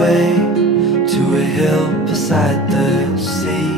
way to a hill beside the sea.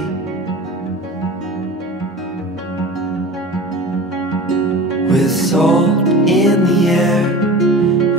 With salt in the air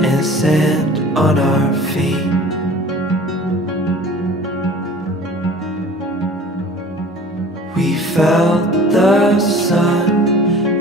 and sand on our feet. We felt the sun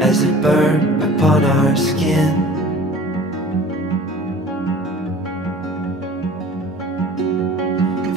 as it burned upon our skin.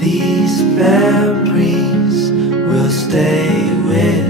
These memories will stay with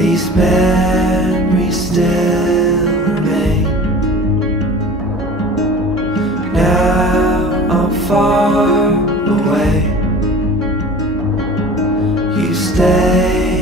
These memories still remain. Now I'm far away. You stay.